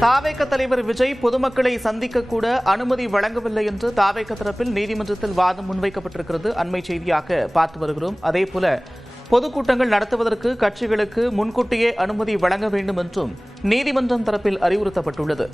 தாவேக தலைவர் விஜய் பொதுமக்களை சந்திக்க கூட அனுமதி வழங்கவில்லை என்று தாவேக தரப்பில் நீதிமன்றத்தில் வாதம் முன்வைக்கப்பட்டிருக்கிறது. அண்மை செய்தியாக பார்த்து வருகிறோம். அதேபோல பொதுக்கூட்டங்கள் நடத்துவதற்கு கட்சிகளுக்கு முன்கூட்டியே அனுமதி வழங்க வேண்டும் என்றும் நீதிமன்றம் தரப்பில் அறிவுறுத்தப்பட்டுள்ளது.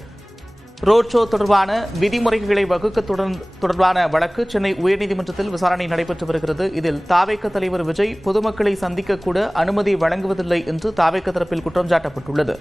ரோட் ஷோ தொடர்பான விதிமுறைகளை வகுக்க தொடர்பான வழக்கு சென்னை உயர்நீதிமன்றத்தில் விசாரணை நடைபெற்று வருகிறது. இதில் தாவேக்க தலைவர் விஜய் பொதுமக்களை சந்திக்க கூட அனுமதி வழங்குவதில்லை என்று தாவேக்க தரப்பில் குற்றம் சாட்டப்பட்டுள்ளது.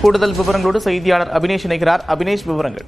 கூடுதல் விவரங்களோடு செய்தியாளர் அபினேஷ் இணைகிறார். அபினேஷ் விவரங்கள்.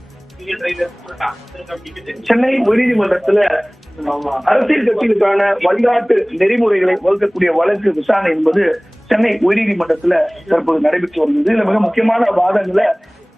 சென்னை உயர்நீதிமன்றத்துல அரசியல் கட்சிகளுக்கான வழிகாட்டு நெறிமுறைகளை வகுக்கக்கூடிய வழக்கு விசாரணை என்பது சென்னை உயர்நீதிமன்றத்துல தற்போது நடைபெற்று வருகிறது. இதுல மிக முக்கியமான வாதங்களை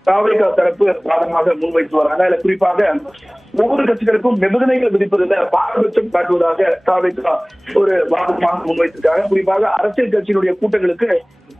தாவேகா தரப்பு வாதமாக முன்வைத்து வராங்க. அதுல குறிப்பாக ஒவ்வொரு கட்சிகளுக்கும் நிபந்தனைகள் விதிப்பதில் பாரபட்சம் காட்டுவதாக தாவேகா ஒரு வாதமாக முன்வைத்திருக்காங்க குறிப்பாக அரசியல் கட்சியினுடைய கூட்டங்களுக்கு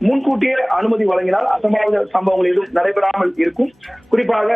முன்கூட்டியே அனுமதி வழங்கினால் அசம்பாவித சம்பவங்கள் எதுவும் நடைபெறாமல் இருக்கும். குறிப்பாக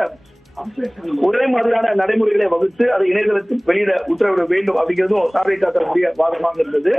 ஒரே மாதிரியான நடைமுறைகளை வகுத்து அதை இணையதளத்தில் வெளியிட உத்தரவிட வேண்டும் அப்படிங்கிறதும் தாவேகா தரப்புடைய வாதமாக இருந்தது.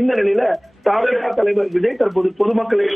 இந்த நிலையில தாவேகா தலைவர் விஜய் தற்போது பொதுமக்களை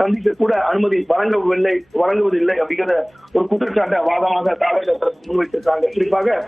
சந்திக்க கூட அனுமதி வழங்கவில்லை வழங்குவதில்லை அப்படிங்கிற ஒரு குற்றச்சாட்டை வாதமாக தாவேகா தரப்பு முன்வைத்திருக்காங்க. குறிப்பாக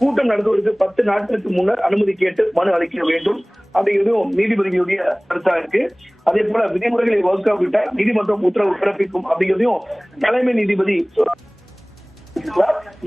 கூட்டம் நடத்துவதற்கு பத்து நாட்களுக்கு முன்னர் அனுமதி கேட்டு மனு அளிக்க வேண்டும் அப்படிங்கிறதும் நீதிபதிகளுடைய கருத்தா இருக்கு. அதே போல விதிமுறைகளை வகுக்காவிட்டால் நீதிமன்றம் உத்தரவு பிறப்பிக்கும் அப்படிங்கிறதையும் தலைமை நீதிபதி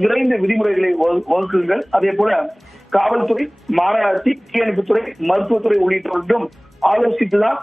விரைந்த விதிமுறைகளை வகுக்குங்கள். அதே போல காவல்துறை மாநகராட்சி தீயணைப்புத்துறை மருத்துவத்துறை உள்ளிட்டவற்றிடம் ஆலோசித்துதான்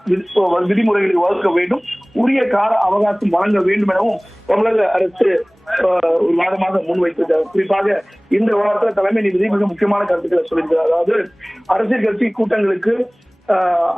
விதிமுறைகளை வகுக்க வேண்டும். உரிய கால அவகாசம் வழங்க வேண்டும் எனவும் தமிழக அரசு ஒரு வாதமாக முன்வைத்திருக்கிறார் குறிப்பாக இந்த வாரத்தில் தலைமை நீதிபதி மிக முக்கியமான கருத்துக்களை சொல்லியிருக்கிறார். அதாவது அரசியல் கட்சி கூட்டங்களுக்கு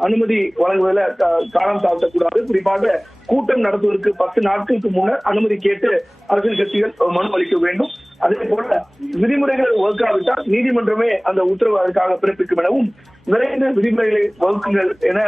அனுமதி வழங்குவதில் காலம் தாழ்த்தக்கூடாது. குறிப்பாக கூட்டம் நடத்துவதற்கு பத்து நாட்களுக்கு முன்னர் அனுமதி கேட்டு அரசியல் கட்சிகள் மனு அளிக்க வேண்டும். அதே போல விதிமுறைகள் வகுக்காவிட்டால் நீதிமன்றமே அந்த உத்தரவு அதற்காக பிறப்பிக்கும் எனவும் விரைந்து விதிமுறைகளை வகுக்குங்கள் என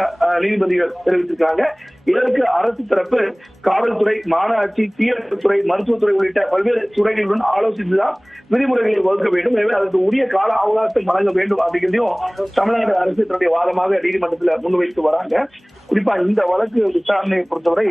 நீதிபதிகள் தெரிவித்திருக்காங்க இதற்கு அரசு தரப்பு காவல்துறை மாநகராட்சி தீயணைப்புத்துறை மருத்துவத்துறை உள்ளிட்ட பல்வேறு துறைகளுடன் ஆலோசித்துதான் விதிமுறைகளை வகுக்க வேண்டும். எனவே அதற்கு உரிய கால அவகாசம் வழங்க வேண்டும் அப்படிங்கிறதையும் தமிழ்நாடு அரசு தன்னுடைய வாதமாக நீதிமன்றத்துல முன்வைத்து வராங்க. குறிப்பா இந்த வழக்கு விசாரணையை பொறுத்தவரை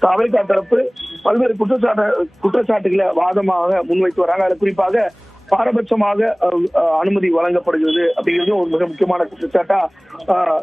தாவேகா தரப்பு பல்வேறு குற்றச்சாட்டு குற்றச்சாட்டுகளை வாதமாக முன்வைத்து வராங்க. அதுல குறிப்பாக பாரபட்சமாக அஹ், அனுமதி வழங்கப்படுகிறது அப்படிங்கிறது ஒரு மிக முக்கியமான குற்றச்சாட்டா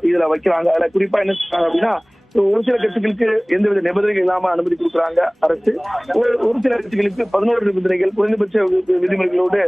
இதுல வைக்கிறாங்க. அதுல குறிப்பா என்ன சொல்றாங்க அப்படின்னா ஒரு சில கட்சிகளுக்கு எந்தவித நிபந்தனைகள் இல்லாம அனுமதி கொடுக்குறாங்க அரசு. ஒரு சில கட்சிகளுக்கு பதினோரு நிபந்தனைகள் குறைந்தபட்ச விதிமுறைகளோடு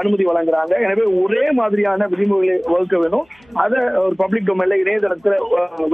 அனுமதி வழங்குறாங்க. எனவே ஒரே மாதிரியான விதிமுறைகளை வகுக்க வேணும். அதை ஒரு பப்ளிக் டொமைன்ல இணையதளத்துல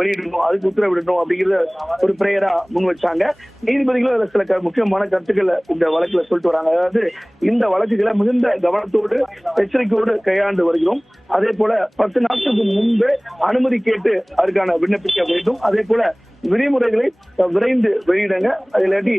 வெளியிடணும். அதுக்கு உத்தரவிடணும் அப்படிங்கிறத ஒரு பிரேயரா முன் வச்சாங்க. நீதிபதிகளும் சில முக்கியமான கருத்துக்களை இந்த வழக்குல சொல்லிட்டு வராங்க. அதாவது இந்த வழக்குகளை மிகுந்த கவனத்தோடு எச்சரிக்கையோடு கையாண்டு வருகிறோம். அதே போல பத்து நாட்களுக்கு முன்பே அனுமதி கேட்டு அதற்கான விண்ணப்பிக்க வேண்டும். அதே போல போல விதிமுறைகளை விரைந்து வெளியிடுங்க. அது இல்லாட்டி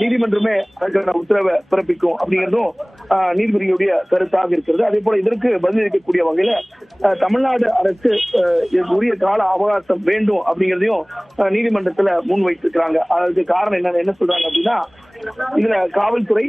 நீதிமன்றமே அதுக்கான உத்தரவை பிறப்பிக்கும் அப்படிங்கிறதும் அஹ், நீதிபதிகளுடைய கருத்தாக இருக்கிறது. அதே போல இதற்கு பதிலளிக்கக்கூடிய வகையில தமிழ்நாடு அரசு உரிய கால அவகாசம் வேண்டும் அப்படிங்கிறதையும் நீதிமன்றத்துல முன் வைத்திருக்கிறாங்க அதுக்கு காரணம் என்ன என்ன சொல்றாங்க அப்படின்னா இதுல காவல்துறை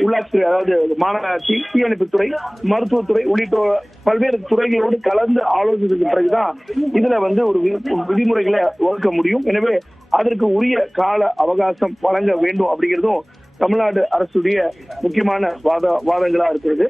உள்ளாட்சி அதாவது மாநகராட்சி தீயணைப்புத்துறை மருத்துவத்துறை உள்ளிட்ட பல்வேறு துறைகளோடு கலந்து ஆலோசித்ததுக்கு பிறகுதான் இதுல வந்து ஒரு விதிமுறைகளை வகுக்க முடியும். எனவே அதற்கு உரிய கால அவகாசம் வழங்க வேண்டும் அப்படிங்கிறதும் தமிழ்நாடு அரசுடைய முக்கியமான வாத வாதங்களா இருக்கிறது.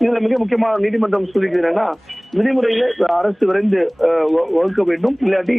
இதுல மிக முக்கியமான நீதிமன்றம் சொல்லிக்கிறேன்னா விதிமுறையில விதிமுறைகளை அரசு விரைந்து ஆஹ், வகுக்க வேண்டும். இல்லாட்டி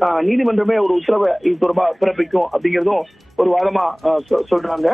ஆஹ், நீதிமன்றமே ஒரு உத்தரவை இது தொடர்பா பிறப்பிக்கும் அப்படிங்கிறதும் ஒரு வாதமா ஆஹ், சொ- சொல்றாங்க.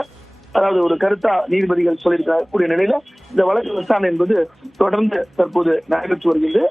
அதாவது ஒரு கருத்தா நீதிபதிகள் சொல்லியிருக்க கூடிய நிலையில இந்த வழக்கு விசாரணை என்பது தொடர்ந்து தற்போது நடைபெற்று வருகிறது.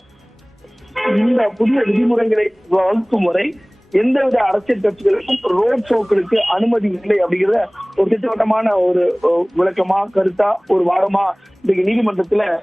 இந்த புதிய விதிமுறைகளை வகுக்கும் வரை எந்தவித அரசியல் கட்சிகளுக்கும் ரோட் ஷோக்களுக்கு அனுமதி இல்லை அப்படிங்கிறத ஒரு திட்டவட்டமான ஒரு விளக்கமா கருத்தா ஒரு வாரமா இன்னைக்கு நீதிமன்றத்துல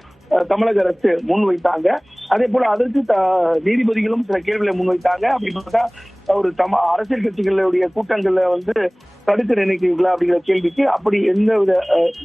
தமிழக அரசு முன்வைத்தாங்க. அதே போல அதற்கு த- நீதிபதிகளும் சில கேள்விகளை முன்வைத்தாங்க. அப்படி பார்த்தா ஒரு தம அரசியல் கட்சிகளுடைய கூட்டங்கள்ல வந்து தடுக்க நினைக்கிறீர்களா அப்படிங்கிற கேள்விக்கு அப்படி எந்த வித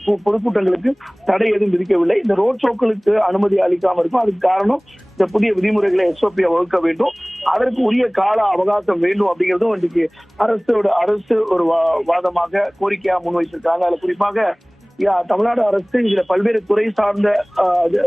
பொதுக்கூட்டங்களுக்கு தடை எதுவும் விதிக்கவில்லை. இந்த ரோட் ஷோக்களுக்கு அனுமதி அளிக்காம இருக்கும். அதுக்கு காரணம் இந்த புதிய விதிமுறைகளை எஸ்ஓபி வகுக்க வேண்டும். அதற்கு உரிய கால அவகாசம் வேண்டும் அப்படிங்கிறதும் இன்றைக்கு அரசோட அரசு ஒரு வா- வாதமாக கோரிக்கையா முன்வைத்திருக்காங்க அதுல குறிப்பாக யா, தமிழ்நாடு அரசு இதுல பல்வேறு துறை சார்ந்த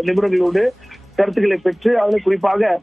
நிபுணர்களோடு கருத்துக்களை பெற்று அதுல குறிப்பாக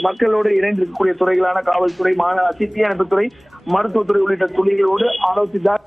மக்களோடு இணைந்து இருக்கக்கூடிய துறைகளான காவல்துறை மாநகராட்சி தீயணைப்புத்துறை மருத்துவத்துறை உள்ளிட்ட துறைகளோடு ஆலோசித்தார்.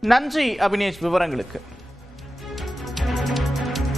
நன்றி அபினேஷ். விவரங்களுக்கு.